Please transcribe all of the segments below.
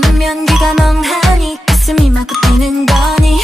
보면 기가 멍하니 가슴이 마구 뛰는 거니.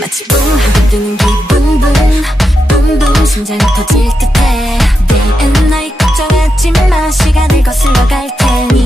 마치 붕 하고 뜨는 기분 붕 붐붐 심장이 터질 듯해. Day and night 걱정하지 마. 시간을 거슬러 갈 테니.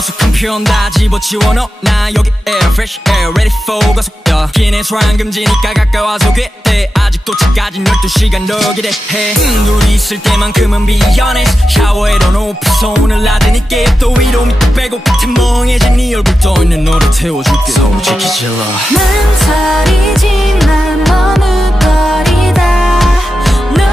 어수큰 표현 다 집어치워 너나 여기 air fresh air ready for 가속도 기내 소환 금지니까 가까워서 괴대 아직도 집까진 12시간 더 기대해. 음, 둘이 있을 때만큼은 be honest. 샤워해도 높이 손을 놔대니까 또 위로 밑에 빼고 같은 멍해진 네 얼굴 떠있는 너를 태워줄게. 솔직히 질러 난 살이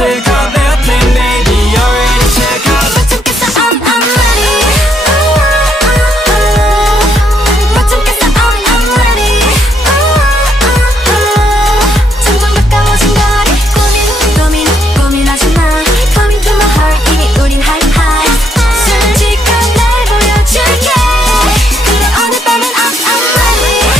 take